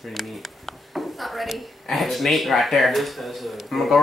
Pretty neat. Not ready. That's neat right there. This has a. I'm gonna go